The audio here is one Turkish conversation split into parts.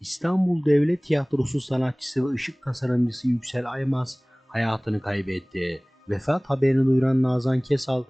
İstanbul Devlet Tiyatrosu sanatçısı ve ışık tasarımcısı Yüksel Aymaz hayatını kaybetti. Vefat haberini duyuran Nazan Kesal,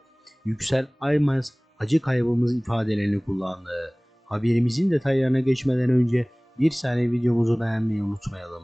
Yüksel Aymaz acı kaybımız ifadelerini kullandı. Haberimizin detaylarına geçmeden önce bir saniye videomuzu beğenmeyi unutmayalım.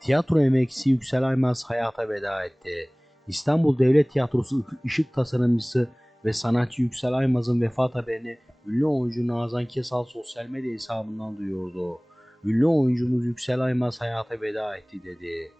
Tiyatro emekçisi Yüksel Aymaz hayata veda etti. İstanbul Devlet Tiyatrosu ışık tasarımcısı ve sanatçı Yüksel Aymaz'ın vefat haberini ünlü oyuncu Nazan Kesal sosyal medya hesabından duyurdu. Ünlü oyuncumuz Yüksel Aymaz hayata veda etti dedi.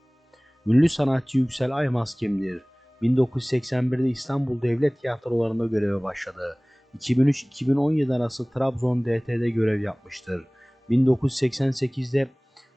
Ünlü sanatçı Yüksel Aymaz kimdir? 1981'de İstanbul Devlet Tiyatrolarında göreve başladı. 2003-2017 arası Trabzon DT'de görev yapmıştır. 1988'de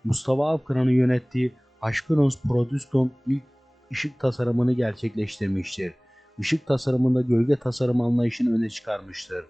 Mustafa Akıran'ın yönettiği Aşkınos Prodüston ilk ışık tasarımını gerçekleştirmiştir. Işık tasarımında gölge tasarım anlayışını öne çıkarmıştır.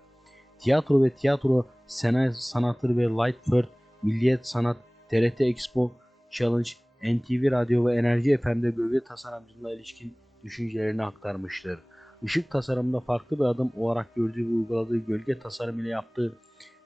Tiyatro ve tiyatro sanatları ve Lightford, Milliyet Sanat, TRT Expo, Challenge, NTV Radyo ve Enerji FM'de gölge tasarımcılığına ilişkin düşüncelerini aktarmıştır. Işık tasarımında farklı bir adım olarak gördüğü ve uyguladığı gölge tasarım ile yaptığı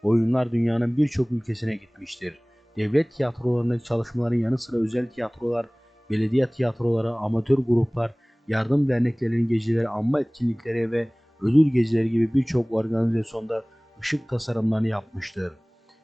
oyunlar dünyanın birçok ülkesine gitmiştir. Devlet tiyatrolarındaki çalışmaların yanı sıra özel tiyatrolar, belediye tiyatroları, amatör gruplar, yardım derneklerinin geceleri, anma etkinlikleri ve ödül geceleri gibi birçok organizasyonda ışık tasarımlarını yapmıştır.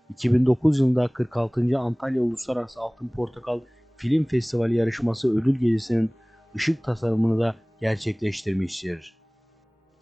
2009 yılında 46. Antalya Uluslararası Altın Portakal Film Festivali yarışması ödül gecesinin ışık tasarımını da gerçekleştirmiştir.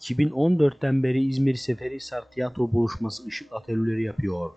2014'ten beri İzmir Seferihisar Tiyatro Buluşması ışık atölyeleri yapıyor.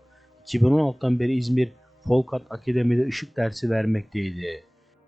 2016'dan beri İzmir Folkat Akademi'de ışık dersi vermekteydi.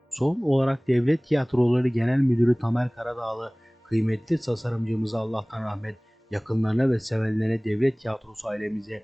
Son olarak Devlet Tiyatroları Genel Müdürü Tamer Karadağlı kıymetli tasarımcımıza Allah'tan rahmet, yakınlarına ve sevenlerine Devlet Tiyatrosu ailemize